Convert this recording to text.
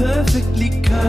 perfectly cut.